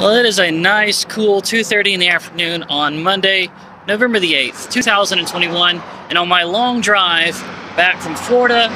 Well, it is a nice, cool 2.30 in the afternoon on Monday, November the 8th, 2021. And on my long drive back from Florida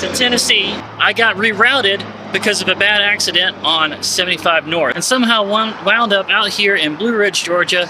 to Tennessee, I got rerouted because of a bad accident on 75 North. And somehow wound up out here in Blue Ridge, Georgia,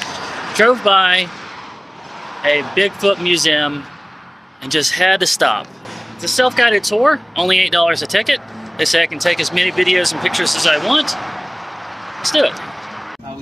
drove by a Bigfoot museum and just had to stop. It's a self-guided tour, only $8 a ticket. They say I can take as many videos and pictures as I want. Let's do it.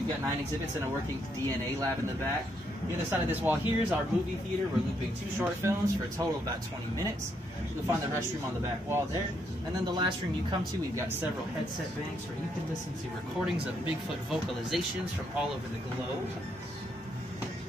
We've got nine exhibits and a working DNA lab in the back. The other side of this wall here is our movie theater. We're looping two short films for a total of about 20 minutes. You'll find the restroom on the back wall there. And then the last room you come to, we've got several headset banks where you can listen to recordings of Bigfoot vocalizations from all over the globe.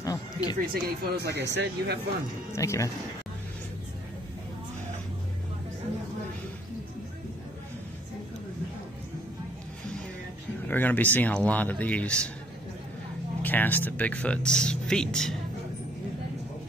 Oh, Feel you. free to take any photos. Like I said, you have fun. Thank you, man. We're going to be seeing a lot of these cast of Bigfoot's feet,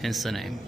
hence the name.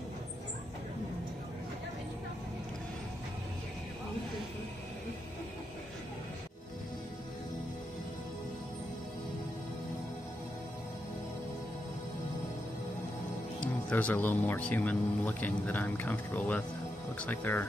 Those are a little more human looking that I'm comfortable with. Looks like they're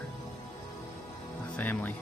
a family.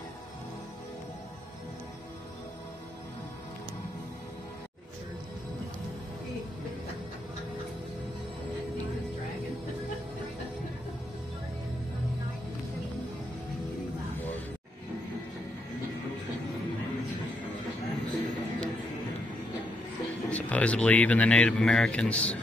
Supposedly, even the Native Americans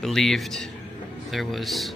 believed there was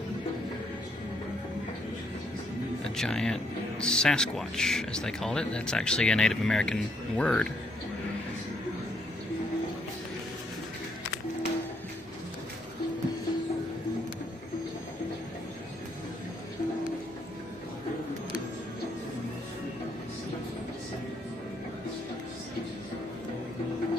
a giant Sasquatch, as they called it. That's actually a Native American word.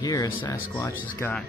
Here Sasquatch has got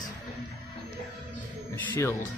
a shield.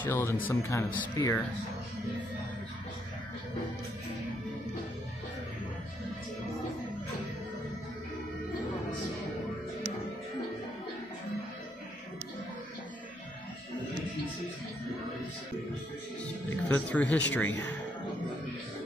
Shield and some kind of spear. Bigfoot through history.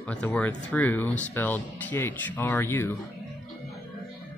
With the word through spelled T H R U.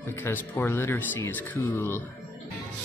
Because poor literacy is cool.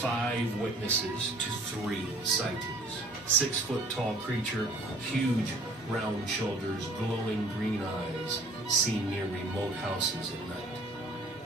Five witnesses to three sightings. Six foot tall creature, huge round shoulders, glowing green eyes, seen near remote houses at night.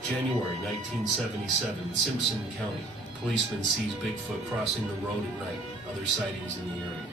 January 1977, Simpson County. Policeman sees Bigfoot crossing the road at night. Other sightings in the area.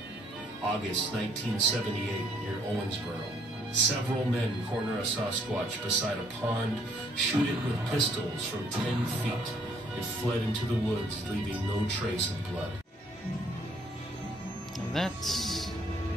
August 1978, near Owensboro. Several men corner a Sasquatch beside a pond, shoot it with pistols from 10 feet. It fled into the woods, leaving no trace of blood. And that's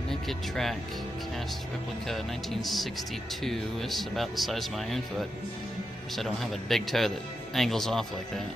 Naked Track cast replica 1962. It's about the size of my own foot. Of course, I don't have a big toe that angles off like that.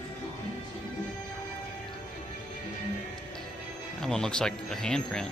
That one looks like a handprint.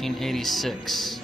Nineteen eighty six.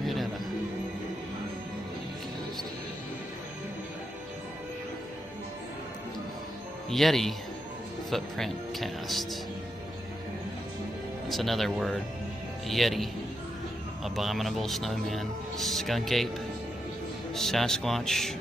Made Yeti footprint cast. That's another word. Yeti. Abominable snowman. Skunk ape. Sasquatch.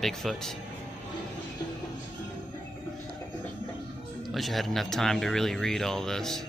Bigfoot. Wish I had enough time to really read all this.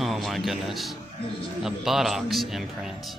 Oh my goodness. A buttocks imprint.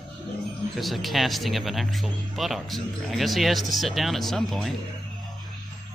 There's a casting of an actual buttocks imprint. I guess he has to sit down at some point.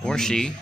Or she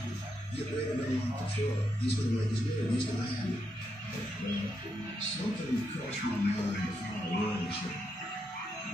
something cultural reality is not wrong with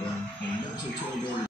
Well, and that's a 12 hour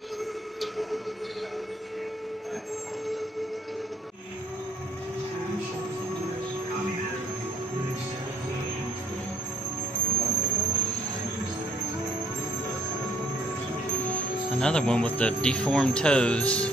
Another one with the deformed toes.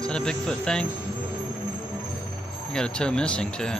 Is that a Bigfoot thing? You got a toe missing too.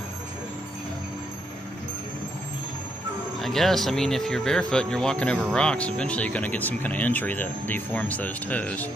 I guess, I mean, if you're barefoot and you're walking over rocks, eventually you're going to get some kind of injury that deforms those toes.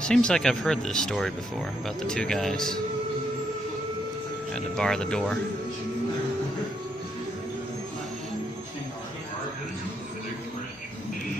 Seems like I've heard this story before about the two guys had to bar the door.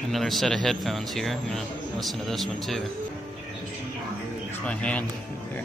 Another set of headphones here. I'm going to listen to this one too. It's my hand here.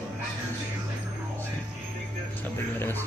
How big that is.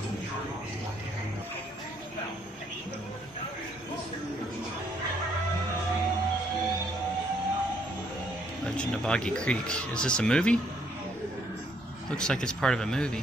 Legend of Boggy Creek. Is this a movie? Looks like it's part of a movie.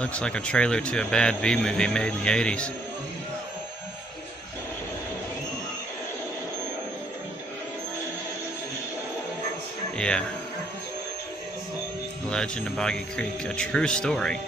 Looks like a trailer to a bad B movie made in the 80s. Yeah. Legend of Boggy Creek, a true story.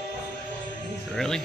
Really?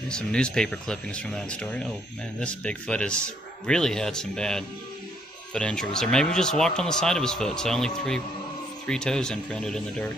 There's some newspaper clippings from that story. Oh man, this Bigfoot has really had some bad foot injuries, or maybe just walked on the side of his foot, so only three three toes imprinted in the dirt.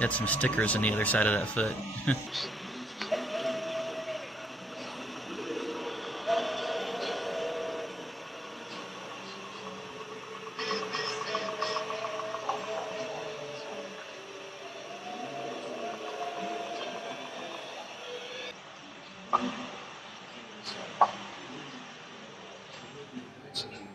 Got some stickers on the other side of that foot.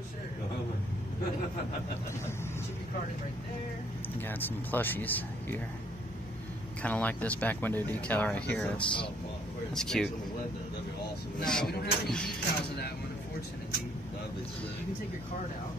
Oh, sure. Chip your card right there. Got some plushies here. Kind of like this back window decal right here. That's that's cute. No, we don't have any details of that one, unfortunately. You can take your card out.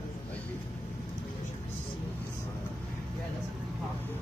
Yeah, that's a pretty popular.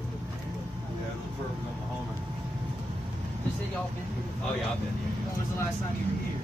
You said y'all been here? Oh yeah, I've been here. When was the last time you were here?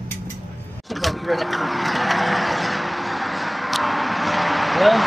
Well,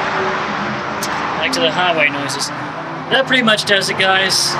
back to the highway noises. That pretty much does it, guys.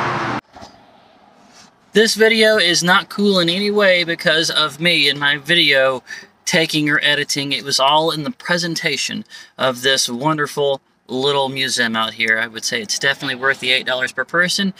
This video is not cool in any way because of me and my video taking or editing. It was all in the presentation of this wonderful little museum out here. I would say it's definitely worth the $8 per person.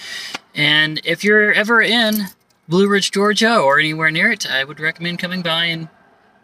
And if you're ever in Blue Ridge, Georgia, or anywhere near it, I would recommend coming by and,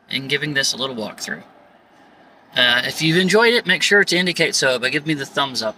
and giving this a little walkthrough. Uh, if you've enjoyed it, make sure to indicate so by giving me the thumbs up.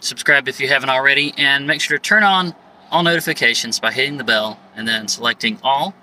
Subscribe if you haven't already, and make sure to turn on all notifications by hitting the bell and then selecting all.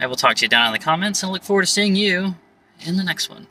I will talk to you down in the comments and look forward to seeing you in the next one.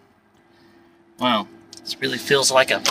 Wow, this really feels like a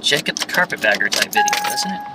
Jacob the Carpetbagger type video, doesn't it?